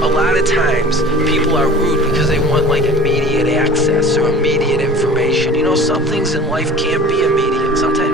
a lot of times people are rude because they want like immediate access or immediate information. You know, some things in life can't be immediate. Sometimes